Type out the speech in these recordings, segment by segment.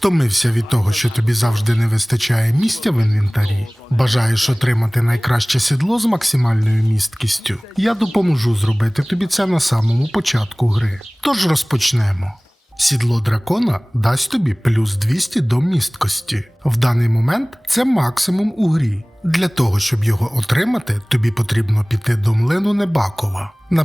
Втомився від того, що тобі завжди не вистачає місця в інвентарі. Бажаєш отримати найкраще сідло з максимальною місткістю. Я допоможу зробити тобі це на самому початку гри. Тож розпочнемо. Сідло дракона дасть тобі плюс 200 до місткості. В даний момент це максимум у грі. Для того, щоб його отримати, тобі потрібно піти до млину Небакова на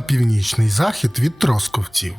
північний захід від Тросковців.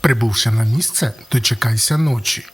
Прибувши на місце, дочекайся ночі.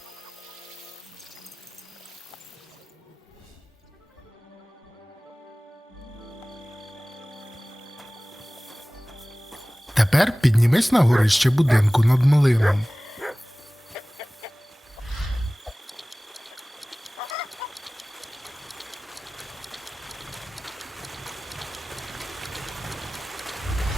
Тепер піднімись на горище будинку над млином.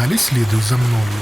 Далі слідуй за мною.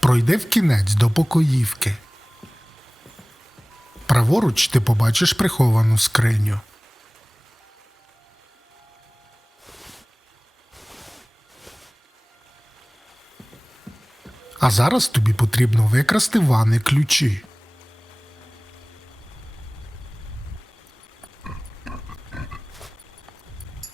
Пройди в кінець до покоївки. Праворуч ти побачиш приховану скриню. А зараз тобі потрібно викрасти вани ключі.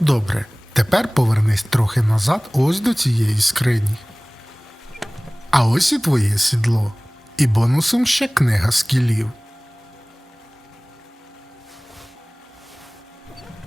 Добре, тепер повернись трохи назад ось до цієї скрині. А ось і твоє сідло. І бонусом ще книга скілів.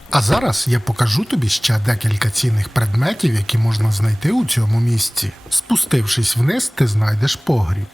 А зараз я покажу тобі ще декілька цінних предметів, які можна знайти у цьому місці. Спустившись вниз, ти знайдеш погріб.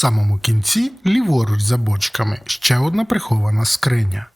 Самому кінці, ліворуч за бочками, ще одна прихована скриня.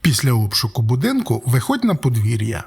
Після обшуку будинку виходь на подвір'я.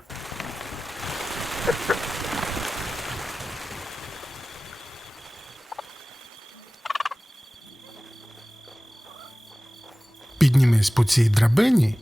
Піднімись по цій драбині.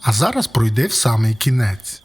А зараз пройди в самий кінець.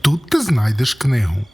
Тут ти знайдеш книгу.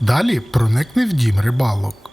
Далі проникни в дім рибалок.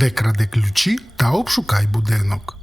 Викради ключі та обшукай будинок.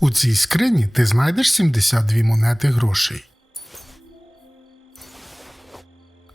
У цій скрині ти знайдеш 72 монети грошей.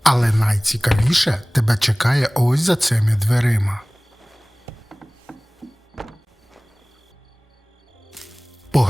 Але найцікавіше тебе чекає ось за цими дверима.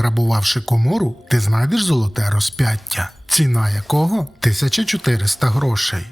Пограбувавши комору, ти знайдеш золоте розп'яття, ціна якого 1400 грошей.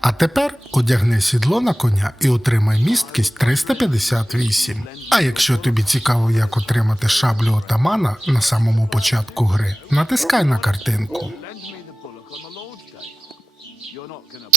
А тепер одягни сідло на коня і отримай місткість 358. А якщо тобі цікаво, як отримати шаблю отамана на самому початку гри, натискай на картинку.